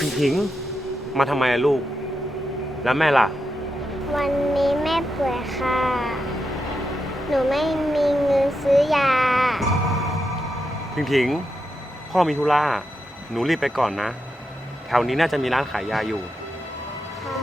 พิงพิง มาทำไมอะลูก แล้วแม่ล่ะ วันนี้แม่ป่วยค่ะ หนูไม่มีเงินซื้อยาพิงพิง พ่อมีธุระหนูรีบไปก่อนนะ แถวนี้น่าจะมีร้านขายยาอยู่ ค่ะ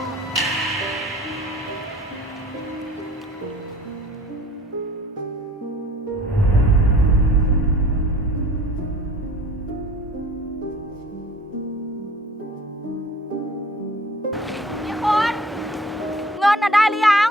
เงินน่ะได้หรือยัง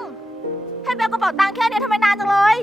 ให้เบลกระเป๋าตังค์แค่เนี้ยทำไมนานจังเลย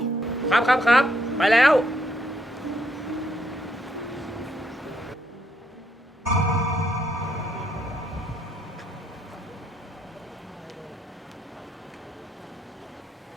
ครับครับครับ ไปแล้ว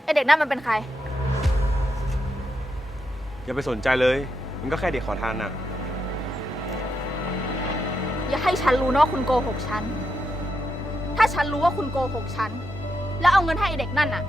ไอเด็กนั่นมันเป็นใคร อย่าไปสนใจเลย มันก็แค่เด็กขอทานน่ะ อย่าให้ฉันรู้นะว่าคุณโกหกฉัน ถ้าฉันรู้ว่าคุณโกหกฉัน แล้วเอาเงินให้ไอเด็กนั่นน่ะ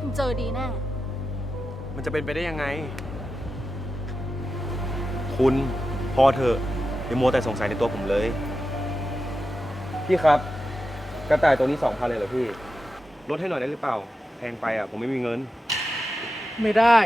คุณเจอดีแน่ มันจะเป็นไปได้ยังไง คุณพอเถอะอย่ามัวแต่สงสัยในตัวผมเลย พี่ครับ กระต่ายตัวนี้สองพันเลยเหรอพี่ ลดให้หน่อยได้หรือเปล่า แพงไปอะ ผมไม่มีเงิน ไม่ได้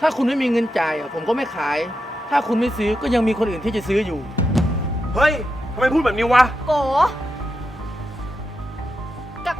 ถ้าคุณไม่มีเงินจ่ายอะผมก็ไม่ขาย ถ้าคุณไม่ซื้อก็ยังมีคนอื่นที่จะซื้ออยู่ เฮ้ยทำไมพูดแบบนี้วะ โกกับ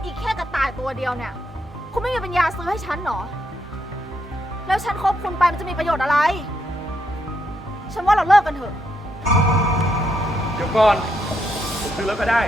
อีกแค่กระต่ายตัวเดียวเนี่ย คุณไม่มีปัญญาซื้อให้ฉันเหรอ แล้วฉันคบคุณไปมันจะมีประโยชน์อะไร ฉันว่าเราเลิกกันเถอะ เดี๋ยวก่อน ผมซื้อแล้วก็ได้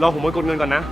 รอผมไปกดเงินก่อนนะ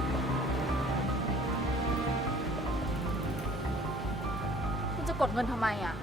คุณจะกดเงินทำไมอะ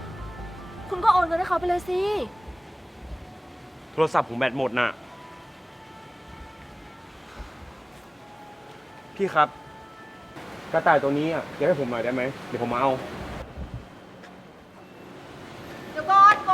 คุณก็โอนเงินให้เขาไปเลยสิ โทรศัพท์ผมแบตหมดน่ะ พี่ครับ กระต่ายตัวนี้อะเก็บให้ผมหน่อยได้ไหมเดี๋ยวผมมาเอา เดี๋ยวก่อนโก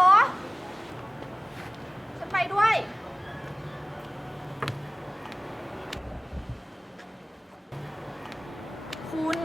ฉันไปด้วย คุณ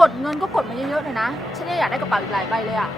กดเงินก็กดมาเยอะๆหน่อยนะ ฉันยังอยากได้กระเป๋าอีกหลายใบเลยอะ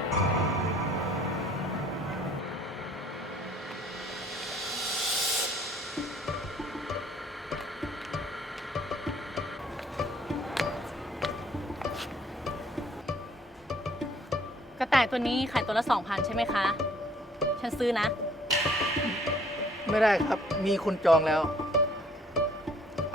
ต่ายตัวนี้ขายตัวละ 2,000 ใช่ไหมคะ ฉันซื้อนะ ไม่ได้ครับ มีคนจองแล้ว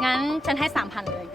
งั้นฉันให้ 3,000 เลย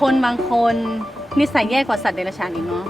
คนบางคน นิสัยแย่กว่าสัตว์เดรัจฉานอีกเนาะ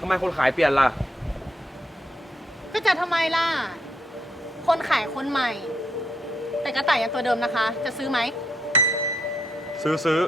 ทำไมคนขายเปลี่ยนล่ะ ก็จะทำไมล่ะ คนขายคนใหม่ แต่กระต่ายยังตัวเดิมนะคะ จะซื้อไหม ซื้อซื้อ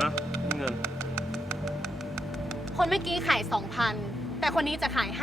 อะนี่เงิน คนเมื่อกี้ขาย 2,000 แต่คนนี้จะขาย 5,000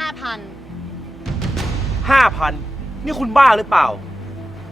ห้าพันนี่คุณบ้าหรือเปล่า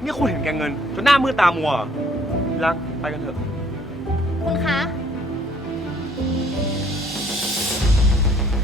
นี่คุณเห็นแก่เงิน จนหน้ามืดตามัวที่รัก ไปกันเถอะ คุณคะแ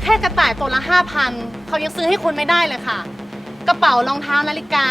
ค่กระต่ายตัวละ5,000เขายังซื้อให้คุณไม่ได้เลยค่ะ กระเป๋ารองเท้านาฬิกา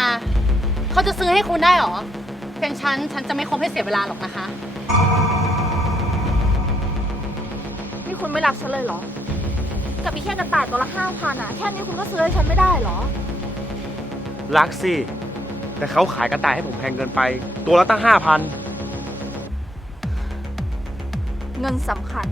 เขาจะซื้อให้คุณได้หรอเป็นฉันฉันจะไม่คบให้เสียเวลาหรอกนะคะ นี่คุณไม่รักฉันเลยเหรอ กับอีกแค่กระต่ายตัวละห้าพันอะแค่นี้คุณก็ซื้อให้ฉันไม่ได้เหรอ รักสิ แต่เขาขายกระต่ายให้ผมแพงเกินไป ตัวละตั้งห้าพันเงินสำคัญ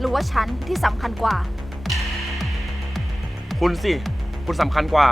หรือว่าฉันที่สำคัญกว่า คุณสิ คุณสำคัญกว่า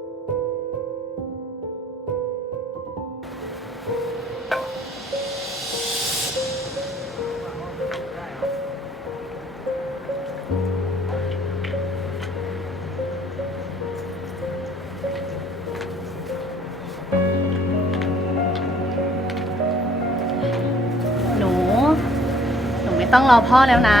ต้องรอพ่อแล้วนะ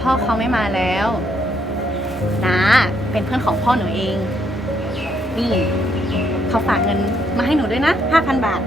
พ่อเขาไม่มาแล้วนะเป็นเพื่อนของพ่อหนูเอง นี่เขาฝากเงินมาให้หนูด้วยนะห้าพันบาท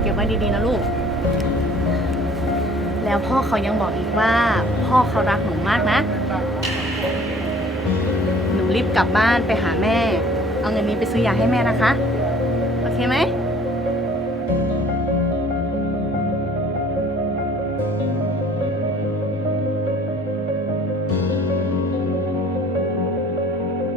เก็บไว้ดีๆนะลูก แล้วพ่อเขายังบอกอีกว่า พ่อเขารักหนูมากนะ หนูรีบกลับบ้านไปหาแม่ เอาเงินนี้ไปซื้อยาให้แม่นะคะ โอเคไหม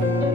แ